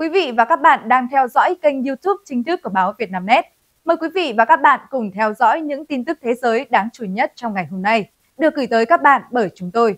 Quý vị và các bạn đang theo dõi kênh YouTube chính thức của báo Vietnamnet. Mời quý vị và các bạn cùng theo dõi những tin tức thế giới đáng chú ý nhất trong ngày hôm nay, được gửi tới các bạn bởi chúng tôi.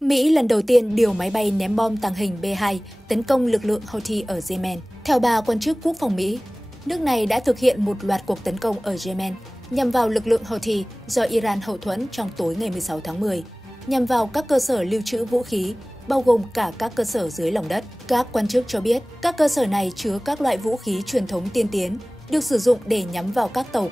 Mỹ lần đầu tiên điều máy bay ném bom tàng hình B-2 tấn công lực lượng Houthi ở Yemen. Theo bà quan chức quốc phòng Mỹ, nước này đã thực hiện một loạt cuộc tấn công ở Yemen nhằm vào lực lượng Houthi do Iran hậu thuẫn trong tối ngày 16 tháng 10, nhằm vào các cơ sở lưu trữ vũ khí, bao gồm cả các cơ sở dưới lòng đất. Các quan chức cho biết các cơ sở này chứa các loại vũ khí truyền thống tiên tiến, được sử dụng để nhắm vào các tàu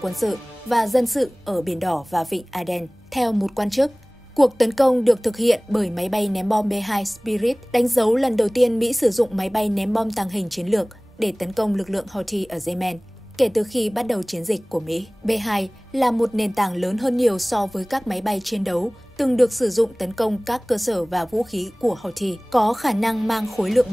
quân sự và dân sự ở Biển Đỏ và Vịnh Aden. Theo một quan chức, Cuộc tấn công được thực hiện bởi máy bay ném bom B-2 Spirit, đánh dấu lần đầu tiên Mỹ sử dụng máy bay ném bom tàng hình chiến lược để tấn công lực lượng Houthi ở Yemen kể từ khi bắt đầu chiến dịch của Mỹ. B-2 là một nền tảng lớn hơn nhiều so với các máy bay chiến đấu từng được sử dụng tấn công các cơ sở và vũ khí của Houthi, có khả năng mang khối lượng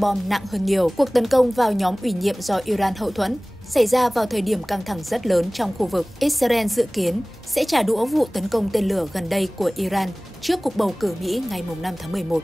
bom nặng hơn nhiều. Cuộc tấn công vào nhóm ủy nhiệm do Iran hậu thuẫn xảy ra vào thời điểm căng thẳng rất lớn trong khu vực. Israel dự kiến sẽ trả đũa vụ tấn công tên lửa gần đây của Iran trước cuộc bầu cử Mỹ ngày 5 tháng 11.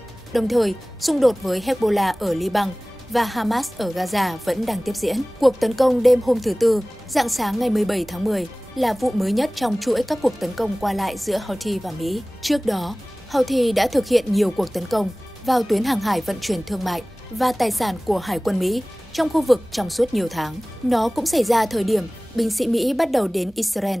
Đồng thời, xung đột với Hezbollah ở Liban và Hamas ở Gaza vẫn đang tiếp diễn. Cuộc tấn công đêm hôm thứ Tư, dạng sáng ngày 17 tháng 10, là vụ mới nhất trong chuỗi các cuộc tấn công qua lại giữa Houthi và Mỹ. Trước đó, Houthi đã thực hiện nhiều cuộc tấn công vào tuyến hàng hải vận chuyển thương mại và tài sản của Hải quân Mỹ trong khu vực trong suốt nhiều tháng. Nó cũng xảy ra thời điểm binh sĩ Mỹ bắt đầu đến Israel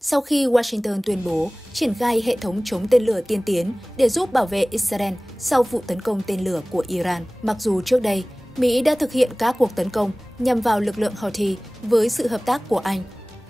sau khi Washington tuyên bố triển khai hệ thống chống tên lửa tiên tiến để giúp bảo vệ Israel sau vụ tấn công tên lửa của Iran. Mặc dù trước đây, Mỹ đã thực hiện các cuộc tấn công nhằm vào lực lượng Houthi với sự hợp tác của Anh.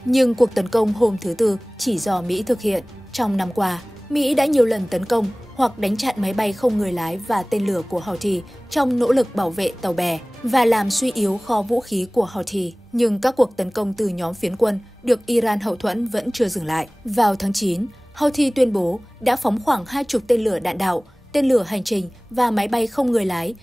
Nhưng cuộc tấn công hôm thứ Tư chỉ do Mỹ thực hiện. Trong năm qua, Mỹ đã nhiều lần tấn công hoặc đánh chặn máy bay không người lái và tên lửa của Houthi trong nỗ lực bảo vệ tàu bè và làm suy yếu kho vũ khí của Houthi. Nhưng các cuộc tấn công từ nhóm phiến quân được Iran hậu thuẫn vẫn chưa dừng lại. Vào tháng 9, Houthi tuyên bố đã phóng khoảng hai chục tên lửa đạn đạo, tên lửa hành trình và máy bay không người lái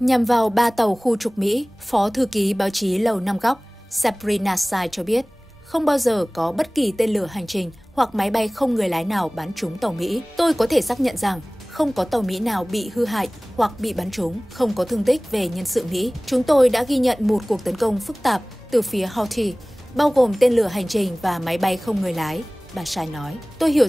nhằm vào ba tàu khu trục Mỹ, Phó Thư ký báo chí Lầu Năm Góc Sabrina Sai cho biết, không bao giờ có bất kỳ tên lửa hành trình hoặc máy bay không người lái nào bắn trúng tàu Mỹ. Tôi có thể xác nhận rằng không có tàu Mỹ nào bị hư hại hoặc bị bắn trúng, không có thương tích về nhân sự Mỹ. Chúng tôi đã ghi nhận một cuộc tấn công phức tạp từ phía Houthi, bao gồm tên lửa hành trình và máy bay không người lái. Bà Sai nói, tôi hiểu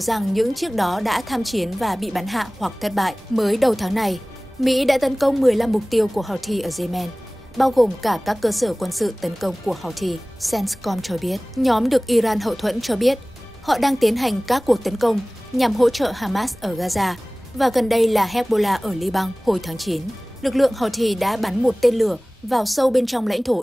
rằng những chiếc đó đã tham chiến và bị bắn hạ hoặc thất bại. Mới đầu tháng này, Mỹ đã tấn công 15 mục tiêu của Houthi ở Yemen, bao gồm cả các cơ sở quân sự tấn công của Houthi. Senscom cho biết, nhóm được Iran hậu thuẫn cho biết họ đang tiến hành các cuộc tấn công nhằm hỗ trợ Hamas ở Gaza và gần đây là Hezbollah ở Liban hồi tháng 9. Lực lượng Houthi đã bắn một tên lửa vào sâu bên trong lãnh thổ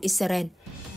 Israel.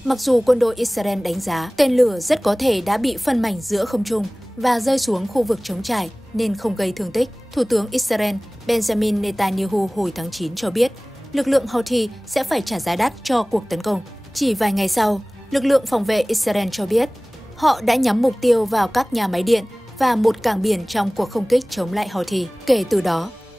Mặc dù quân đội Israel đánh giá tên lửa rất có thể đã bị phân mảnh giữa không trung và rơi xuống khu vực trống trải nên không gây thương tích. Thủ tướng Israel Benjamin Netanyahu hồi tháng 9 cho biết lực lượng Houthi sẽ phải trả giá đắt cho cuộc tấn công. Chỉ vài ngày sau, lực lượng phòng vệ Israel cho biết họ đã nhắm mục tiêu vào các nhà máy điện và một cảng biển trong cuộc không kích chống lại Houthi. Kể từ đó,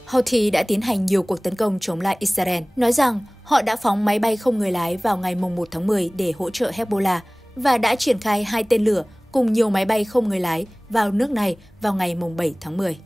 Houthi đã tiến hành nhiều cuộc tấn công chống lại Israel, nói rằng họ đã phóng máy bay không người lái vào ngày 1 tháng 10 để hỗ trợ Hezbollah và đã triển khai hai tên lửa cùng nhiều máy bay không người lái vào nước này vào ngày 7 tháng 10.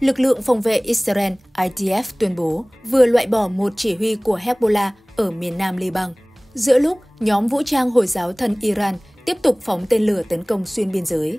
Lực lượng phòng vệ Israel IDF tuyên bố vừa loại bỏ một chỉ huy của Hezbollah ở miền nam Liban. Giữa lúc nhóm vũ trang Hồi giáo thân Iran tiếp tục phóng tên lửa tấn công xuyên biên giới.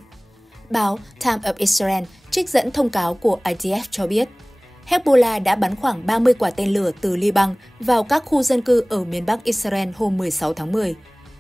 Báo Time of Israel trích dẫn thông cáo của IDF cho biết, Hezbollah đã bắn khoảng 30 quả tên lửa từ Liban vào các khu dân cư ở miền Bắc Israel hôm 16 tháng 10.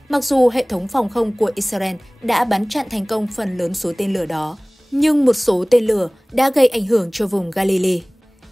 Mặc dù hệ thống phòng không của Israel đã bắn chặn thành công phần lớn số tên lửa đó, nhưng một số tên lửa đã gây ảnh hưởng cho vùng Galilee.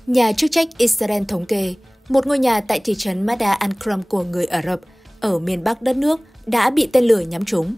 Nhà chức trách Israel thống kê, một ngôi nhà tại thị trấn Mada Ankram của người Ả Rập ở miền Bắc đất nước đã bị tên lửa nhắm trúng.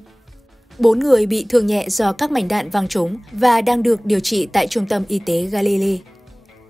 Bốn người bị thương nhẹ do các mảnh đạn văng trúng và đang được điều trị tại trung tâm y tế Galilee.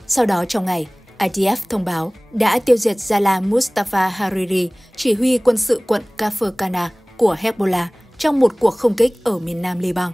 Sau đó trong ngày, IDF thông báo đã tiêu diệt Zala Mustafa Hariri, chỉ huy quân sự quận Kafir Kana của Hezbollah trong một cuộc không kích ở miền nam Liban.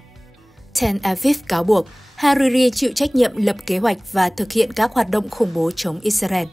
Tel Aviv cáo buộc Hariri chịu trách nhiệm lập kế hoạch và thực hiện các hoạt động khủng bố chống Israel.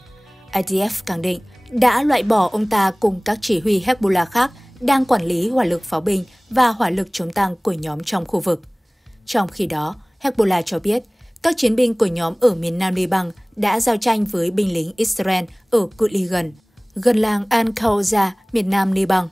IDF khẳng định đã loại bỏ ông ta cùng các chỉ huy Hezbollah khác đang quản lý hỏa lực pháo binh và hỏa lực chống tăng của nhóm trong khu vực. Trong khi đó, Hezbollah cho biết các chiến binh của nhóm ở miền nam Liban đã giao tranh với binh lính Israel ở cự ly gần, gần làng Al-Khawza, miền nam Liban.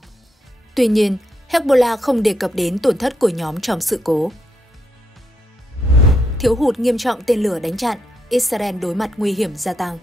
Tuy nhiên, Hezbollah không đề cập đến tổn thất của nhóm trong sự cố. Thiếu hụt nghiêm trọng tên lửa đánh chặn, Israel đối mặt nguy hiểm gia tăng.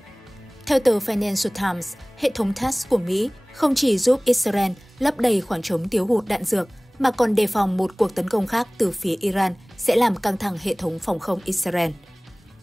Theo tờ Financial Times, hệ thống TASS của Mỹ không chỉ giúp Israel lấp đầy khoảng trống thiếu hụt đạn dược, mà còn đề phòng một cuộc tấn công khác từ phía Iran sẽ làm căng thẳng hệ thống phòng không Israel.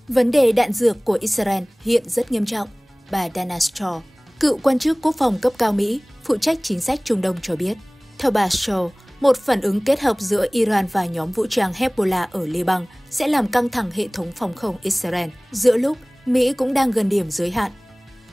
Vấn đề đạn dược của Israel hiện rất nghiêm trọng, bà Dana Shaw, cựu quan chức quốc phòng cấp cao Mỹ, phụ trách chính sách Trung Đông cho biết. Theo bà Shaw, một phản ứng kết hợp giữa Iran và nhóm vũ trang Hezbollah ở Liban sẽ làm căng thẳng hệ thống phòng không Israel giữa lúc Mỹ cũng đang gần điểm giới hạn.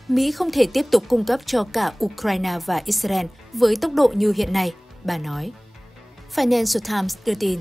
Mỹ không thể tiếp tục cung cấp cho cả Ukraine và Israel với tốc độ như hiện nay, bà nói. Financial Times đưa tin,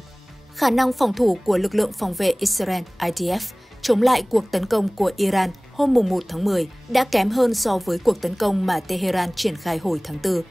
khả năng phòng thủ của lực lượng phòng vệ Israel IDF chống lại cuộc tấn công của Iran hôm 1 tháng 10 đã kém hơn so với cuộc tấn công mà Tehran triển khai hồi tháng 4.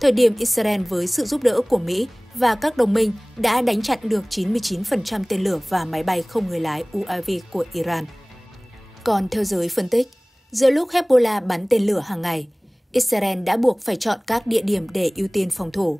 Thời điểm Israel với sự giúp đỡ của Mỹ và các đồng minh đã đánh chặn được 99% tên lửa và máy bay không người lái UAV của Iran. Còn theo giới phân tích, giữa lúc Hezbollah bắn tên lửa hàng ngày, Israel đã buộc phải chọn các địa điểm để ưu tiên phòng thủ.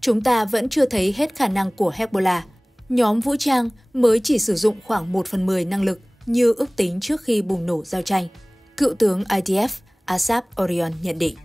Chúng ta vẫn chưa thấy hết khả năng của Hezbollah. Nhóm vũ trang mới chỉ sử dụng khoảng 1 phần 10 năng lực như ước tính trước khi bùng nổ giao tranh. Cựu tướng IDF Asaf Orion nhận định.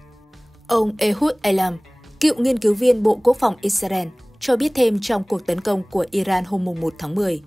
Ông Ehud Elam, cựu nghiên cứu viên Bộ Quốc phòng Israel, cho biết thêm trong cuộc tấn công của Iran hôm 1 tháng 10.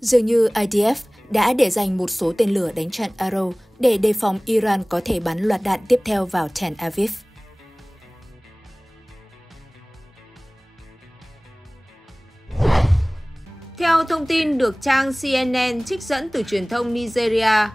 Dường như IDF đã để dành một số tên lửa đánh chặn Arrow để đề phòng Iran có thể bắn loạt đạn tiếp theo vào Tel Aviv. Theo thông tin được trang CNN trích dẫn từ truyền thông Nigeria,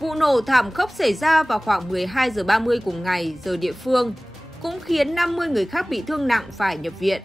vụ nổ thảm khốc xảy ra vào khoảng 12 giờ 30 cùng ngày giờ địa phương, cũng khiến 50 người khác bị thương nặng phải nhập viện.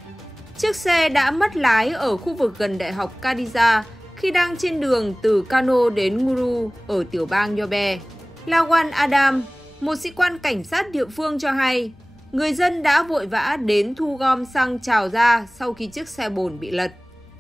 Chiếc xe đã mất lái ở khu vực gần Đại học Kadija khi đang trên đường từ Kano đến Nguru ở tiểu bang Yobe. Lawan Adam, một sĩ quan cảnh sát địa phương cho hay, người dân đã vội vã đến thu gom xăng trào ra sau khi chiếc xe bồn bị lật.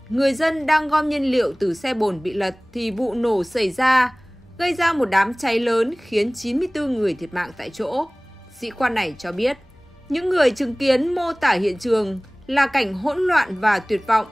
Người dân đang gom nhiên liệu từ xe bồn bị lật thì vụ nổ xảy ra, gây ra một đám cháy lớn khiến 94 người thiệt mạng tại chỗ. Sĩ quan này cho biết, những người chứng kiến mô tả hiện trường là cảnh hỗn loạn và tuyệt vọng.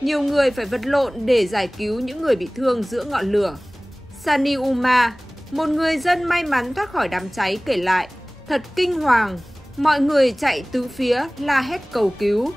Nhiều người phải vật lộn để giải cứu những người bị thương giữa ngọn lửa. Sani Uma, một người dân may mắn thoát khỏi đám cháy kể lại, thật kinh hoàng, mọi người chạy tứ phía la hét cầu cứu.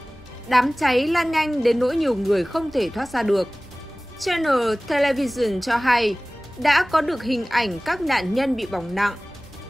Đám cháy lan nhanh đến nỗi nhiều người không thể thoát ra được. Channel Television cho hay đã có được hình ảnh các nạn nhân bị bỏng nặng.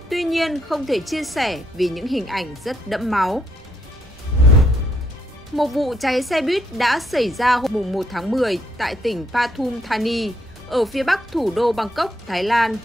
Tuy nhiên không thể chia sẻ vì những hình ảnh rất đẫm máu. Một vụ cháy xe buýt đã xảy ra hôm 1 tháng 10 tại tỉnh Pathum Thani, ở phía bắc thủ đô Bangkok, Thái Lan,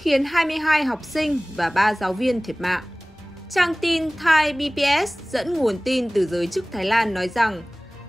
khiến 22 học sinh và 3 giáo viên thiệt mạng. Trang tin Thai BPS dẫn nguồn tin từ giới chức Thái Lan nói rằng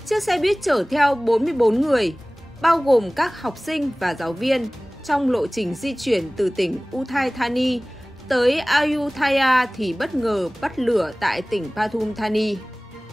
chiếc xe buýt chở theo 44 người, bao gồm các học sinh và giáo viên, trong lộ trình di chuyển từ tỉnh Uthai Thani tới Ayutthaya thì bất ngờ bắt lửa tại tỉnh Pathum Thani.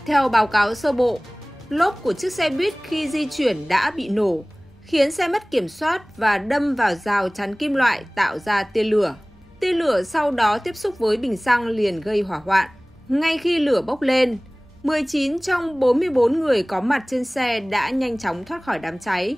Theo báo cáo sơ bộ, lốp của chiếc xe buýt khi di chuyển đã bị nổ, khiến xe mất kiểm soát và đâm vào rào chắn kim loại tạo ra tia lửa. Tia lửa sau đó tiếp xúc với bình xăng liền gây hỏa hoạn. Ngay khi lửa bốc lên, 19 trong 44 người có mặt trên xe đã nhanh chóng thoát khỏi đám cháy.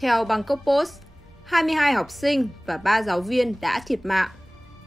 Theo Bangkok Post, 22 học sinh và 3 giáo viên đã thiệt mạng.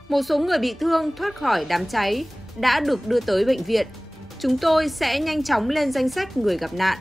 Một số người bị thương thoát khỏi đám cháy đã được đưa tới bệnh viện. Chúng tôi sẽ nhanh chóng lên danh sách người gặp nạn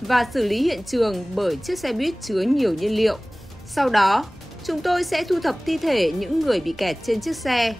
và xử lý hiện trường bởi chiếc xe buýt chứa nhiều nhiên liệu. Sau đó, chúng tôi sẽ thu thập thi thể những người bị kẹt trên chiếc xe.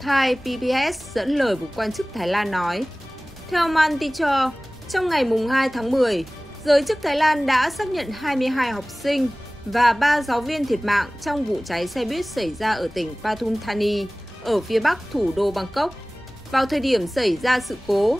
Thai PBS dẫn lời một quan chức Thái Lan nói. Theo Manticho, trong ngày mùng 2 tháng 10, giới chức Thái Lan đã xác nhận 22 học sinh và 3 giáo viên thiệt mạng trong vụ cháy xe buýt xảy ra ở tỉnh Pathum Thani, ở phía bắc thủ đô Bangkok. Vào thời điểm xảy ra sự cố,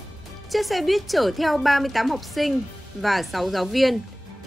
chiếc xe buýt chở theo 38 học sinh và 6 giáo viên.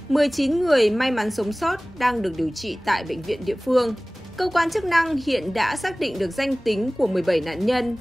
19 người may mắn sống sót đang được điều trị tại bệnh viện địa phương. Cơ quan chức năng hiện đã xác định được danh tính của 17 nạn nhân.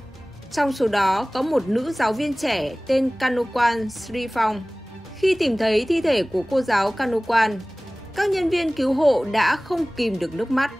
Trong số đó có một nữ giáo viên trẻ tên Kanokwan Sri Phong. Khi tìm thấy thi thể của cô giáo Kanokwan, Các nhân viên cứu hộ đã không kìm được nước mắt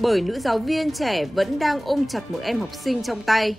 bởi nữ giáo viên trẻ vẫn đang ôm chặt một em học sinh trong tay.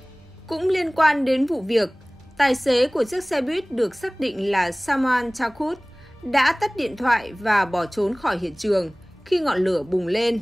Cũng liên quan đến vụ việc, tài xế của chiếc xe buýt được xác định là Saman Chakut đã tắt điện thoại và bỏ trốn khỏi hiện trường khi ngọn lửa bùng lên.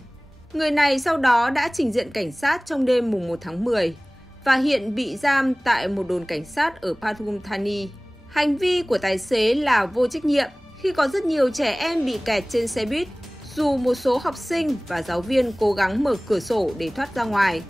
Người này sau đó đã trình diện cảnh sát trong đêm mùng 1 tháng 10 và hiện bị giam tại một đồn cảnh sát ở Pathum Thani. Hành vi của tài xế là vô trách nhiệm khi có rất nhiều trẻ em bị kẹt trên xe buýt, dù một số học sinh và giáo viên cố gắng mở cửa sổ để thoát ra ngoài.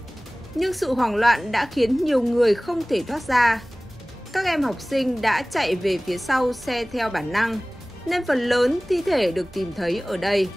Nhưng sự hoảng loạn đã khiến nhiều người không thể thoát ra. Các em học sinh đã chạy về phía sau xe theo bản năng, nên phần lớn thi thể được tìm thấy ở đây.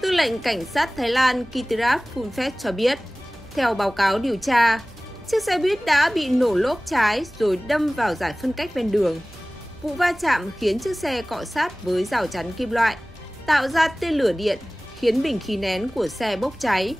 Tư lệnh cảnh sát Thái Lan Kitirap Phunphet cho biết, theo báo cáo điều tra, chiếc xe buýt đã bị nổ lốp trái rồi đâm vào giải phân cách ven đường. Vụ va chạm khiến chiếc xe cọ sát với rào chắn kim loại, tạo ra tên lửa điện, khiến bình khí nén của xe bốc cháy.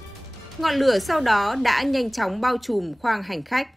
Ngọn lửa sau đó đã nhanh chóng bao trùm khoang hành khách.